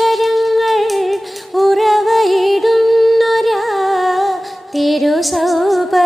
അക്ഷരങ്ങൾ ഉറവയിടുന്നൊരാ തിരുസൗപർണികയിൽ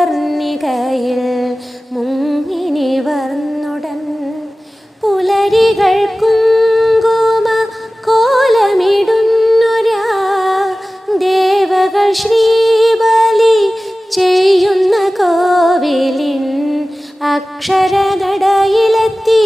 മുങ്ങിനി വർന്നുടൻ പുലരികൾ കുങ്കുമ കോലമിടുന്നൊരാ ദേവകൾ ശ്രീബലി ചെയ്യുന്ന കോവിലിൻ അക്ഷരനടയിലെത്തി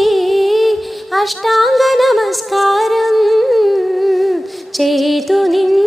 അഷ്ടാംഗ നമസ്കാരം. 基督。